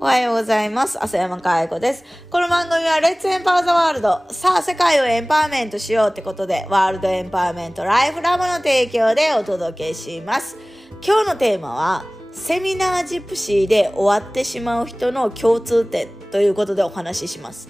おはようございます。浅山かい子です。この番組はレッツエンパワーザワールド。さあ、世界をエンパワーメントしようってことで、ワールドエンパワーメントライフラボの提供でお届けします。今日のテーマは、セミナージプシーで終わってしまう人の共通点ということでお話しします。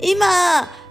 今、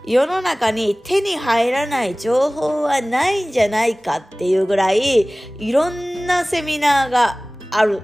世の中に手に入らない情報はないんじゃないかっていうぐらい、いろんなセミナーがある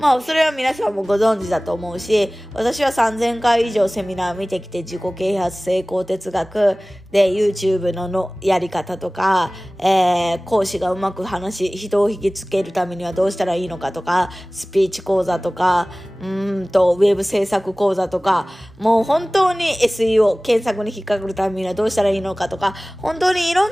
まあ、それは皆さんもご存知だと思うし、私は3000回以上セミナー見てきて、自己啓発成功哲学で YouTube ののやり方とか、えー、講師がうまく話し、人を引きつけるためにはどうしたらいいのかとか、スピーチ講座とか、うんと、ウェブ制作講座とか、もう本当に SEO、検索に引っかかるためにはどうしたらいいのかとか、本当にいろん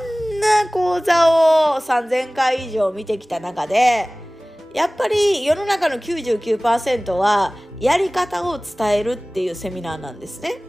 な講座を3000回以上見てきた中で、やっぱり世の中の99%はやり方を伝えるっていうセミナーなんですね。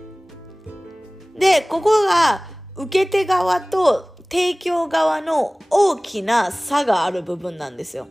で、ここが受け手側と提供側の大きな差がある部分なんですよ。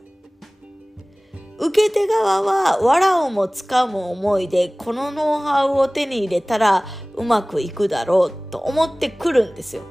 受け手側は藁をもつかむ思いでこのノウハウを手に入れたらうまくいくだろうと思ってくるんですよ。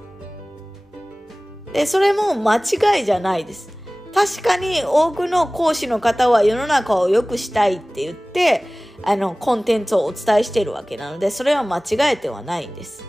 で、それも間違いじゃないです。確かに多くの講師の方は世の中を良くしたいって言って、あの、コンテンツをお伝えしているわけなので、それは間違えてはないんです。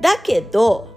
だけど、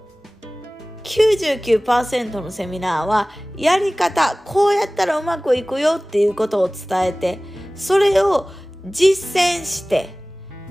99%のセミナーは、やり方、こうやったらうまくいくよっていうことを伝えて、それを実践して、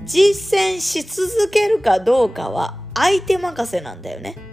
実践し続けるかどうかは相手任せなんだよね。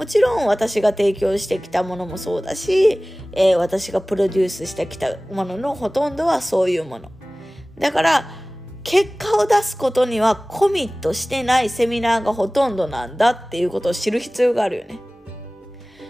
もちろん私が提供してきたものもそうだし、えー、私がプロデュースしてきたもののほとんどはそういうもの。だから、結果を出すことにはコミットしてないセミナーがほとんどなんだっていうことを知る必要があるよね。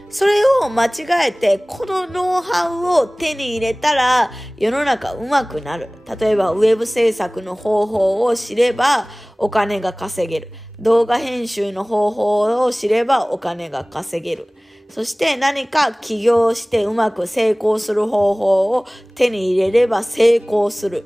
それを間違えて、このノウハウを手に入れたら世の中うまくなる。例えば、ウェブ制作の方法を知ればお金が稼げる。動画編集の方法を知ればお金が稼げる。そして何か起業してうまく成功する方法を手に入れれば成功する。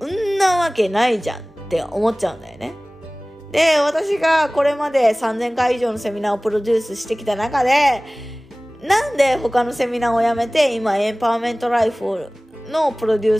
うんなわけないじゃんって思っちゃうんだよね。で、私がこれまで3000回以上のセミナーをプロデュースしてきた中で、なんで他のセミナーをやめて今エンパワーメントライフのプロデュー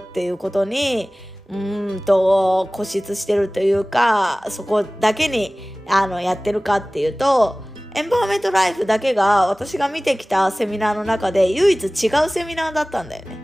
スっていうことにうんと固執してるというかそこだけにあのやってるかっていうとエンパワーメントライフだけが私が見てきたセミナーの中で唯一違うセミナーだったんだよね。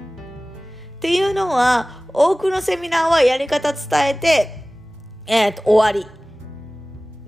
っていうのは多くのセミナーはやり方伝えてえっ、ー、と、終わり。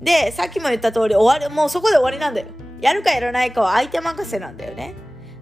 で、さっきも言った通り、終わり、もうそこで終わりなんだよ。やるかやらないかは相手任せなんだよね。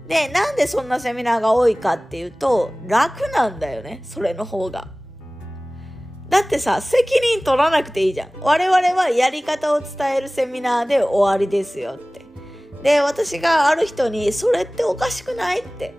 で、なんでそんなセミナーが多いかっていうと、楽なんだよね。それの方が。だってさ、責任取らなくていいじゃん。我々はやり方を伝えるセミナーで終わりですよって。で、私がある人に、それっておかしくないって。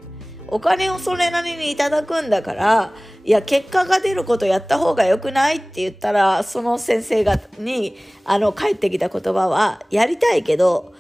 お金をそれなりにいただくんだから、いや、結果が出ることやった方が良くないって言ったら、その先生が、に、あの、帰ってきた言葉は、やりたいけど、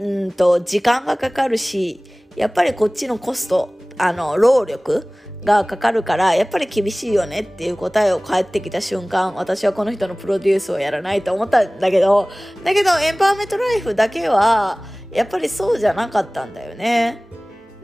うんと、時間がかかるし、やっぱりこっちのコスト、あの、労力がかかるから、やっぱり厳しいよねっていう答えを返ってきた瞬間、私はこの人のプロデュースをやらないと思ったんだけど、だけど、エンパワーメントライフだけは、やっぱりそうじゃなかったんだよね。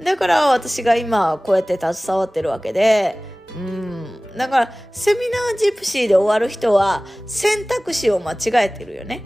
だから私が今こうやって携わってるわけで、うん。だから、セミナージプシーで終わる人は選択肢を間違えてるよね。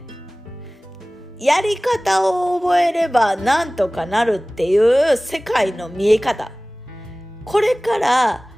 やり方を覚えればなんとかなるっていう世界の見え方。これから、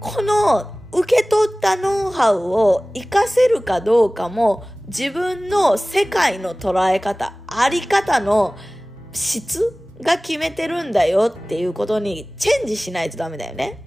この受け取ったノウハウを活かせるかどうかも自分の世界の捉え方、あり方の質が決めてるんだよっていうことにチェンジしないとダメだよね。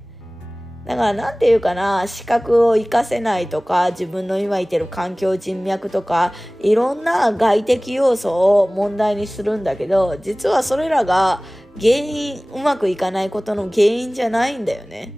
だからなんていうかな、資格を活かせないとか、自分の今いてる環境人脈とか、いろんな外的要素を問題にするんだけど、実はそれらが原因、うまくいかないことの原因じゃないんだよね。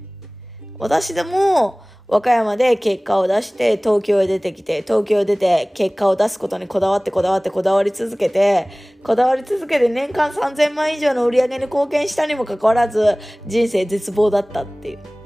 私でも、和歌山で結果を出して東京へ出てきて東京へ出て結果を出すことにこだわってこだわってこだわり続けてこだわり続けて年間3000万以上の売り上げに貢献したにもかかわらず人生絶望だったっていう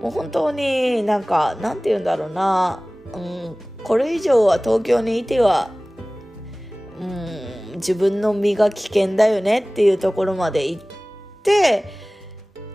もう本当になんかなんて言うんだろうな、うん、これ以上は東京にいては、うん、自分の身が危険だよねっていうところまで行って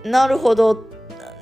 なるほど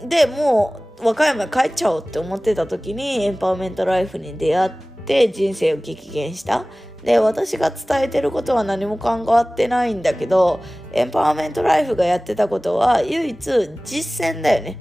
でもう和歌山帰っちゃおうって思ってた時にエンパワーメントライフに出会って人生を激減した。で、私が伝えてることは何も関わってないんだけど、エンパワーメントライフがやってたことは唯一実践だよね。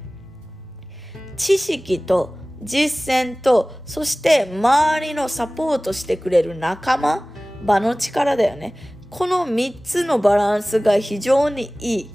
知識と実践と、そして周りのサポートしてくれる仲間、場の力だよね。この3つのバランスが非常にいい。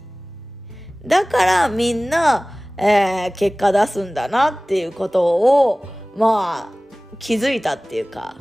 だからみんなえー、結果出すんだなっていうことを、まあ、気づいたっていうか、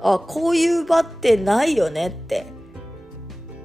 あ、こういう場ってないよねって。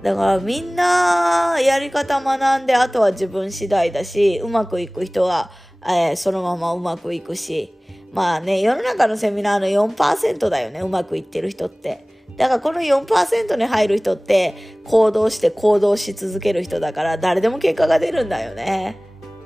だからみんなやり方学んで、あとは自分次第だし、うまくいく人は、えー、そのままうまくいくし、まあね、世の中のセミナーの4%だよね、うまくいってる人って。だからこの4%に入る人って行動して行動し続ける人だから誰でも結果が出るんだよね。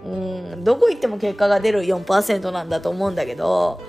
うんどこ行っても結果が出る4%なんだと思うんだけど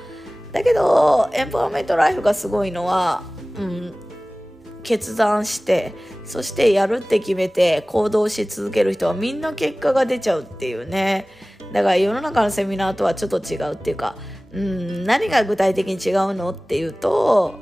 だけどエンパワーメントライフがすごいのは、うん、決断してそしてやるって決めて行動し続ける人はみんな結果が出ちゃうっていうねだから世の中のセミナーとはちょっと違うっていうか、うん、何が具体的に違うのっていうと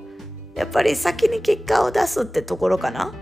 やっぱり先に結果を出すってところかな。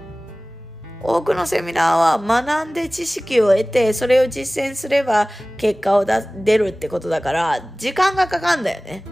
多くのセミナーは学んで知識を得てそれを実践すれば結果を出るってことだから時間がかかるんだよね。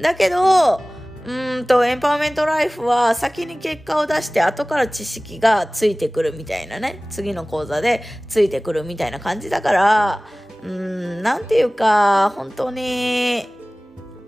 だけどうんとエンパワーメントライフは先に結果を出して後から知識がついてくるみたいなね。次の講座でついてくるみたいな感じだからうんなんていうか本当に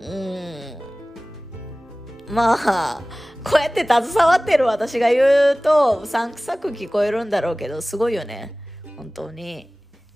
うんまあこうやって携わってる私が言うとうさんくさく聞こえるんだろうけどすごいよね。本当に。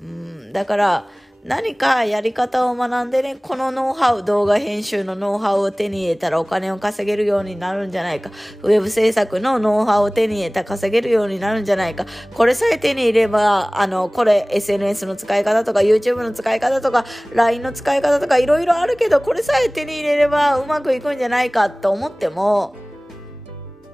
うんだから何かやり方を学んでね、このノウハウ、動画編集のノウハウを手に入れたらお金を稼げるようになるんじゃないか。ウェブ制作のノウハウを手に入れたら稼げるようになるんじゃないか。これさえ手に入れば、あの、これ SNS の使い方とか YouTube の使い方とか LINE の使い方とかいろいろあるけど、これさえ手に入れればうまくいくんじゃないかと思っても、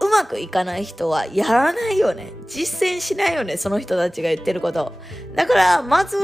うまくいかない人はやらないよね。実践しないよね、その人たちが言ってること。だから、まず、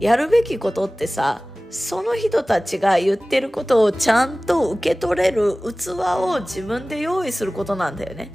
やるべきことってさ、その人たちが言ってることをちゃんと受け取れる器を自分で用意することなんだよね。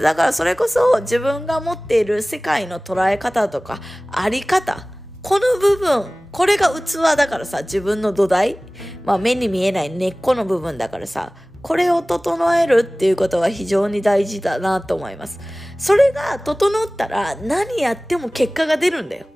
だからそれこそ自分が持っている世界の捉え方とかあり方、この部分、これが器だからさ、自分の土台、まあ目に見えない根っこの部分だからさ、これを整えるっていうことは非常に大事だなと思います。それが整ったら何やっても結果が出るんだよ。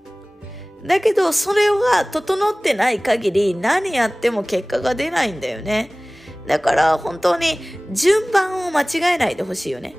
だけど、それが整ってない限り何やっても結果が出ないんだよね。だから本当に順番を間違えないでほしいよね。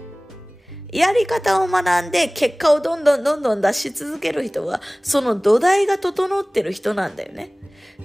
やり方を学んで結果をどんどんどんどん出し続ける人は、その土台が整ってる人なんだよね。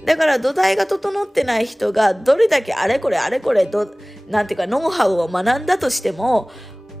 だから土台が整ってない人がどれだけあれこれあれこれど、なんていうかノウハウを学んだとしても、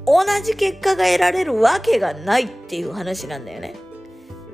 同じ結果が得られるわけがないっていう話なんだよね。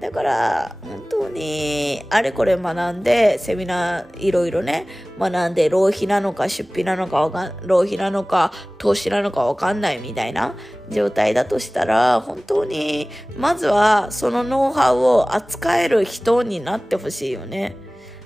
だから本当にあれこれ学んでセミナーいろいろね学んで浪費なのか出費なのかか浪費なのか投資なのかわかんないみたいな状態だとしたら本当にまずはそのノウハウを扱える人になってほしいよね。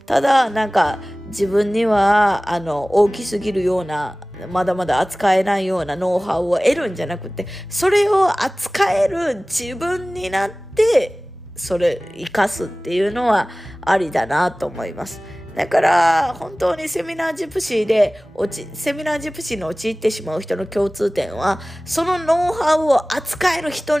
ただなんか自分にはあの大きすぎるようなまだまだ扱えないようなノウハウを得るんじゃなくてそれを扱える自分になってそれ生かすっていうのはありだなと思います。だから本当にセミナージプシーで落ちセミナージプシーに陥ってしまう人の共通点はそのノウハウを扱える人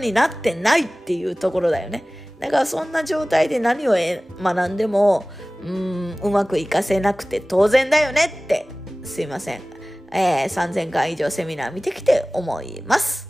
になってないっていうところだよね。だからそんな状態で何を学んでもうんうまくいかせなくて当然だよねってすいません、えー、3000回以上セミナー見てきて思います。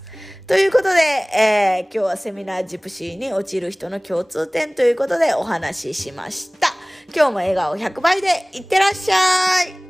ということで、えー、今日はセミナージプシーに落ちる人の共通点ということでお話ししました。今日も笑顔100倍でいってらっしゃい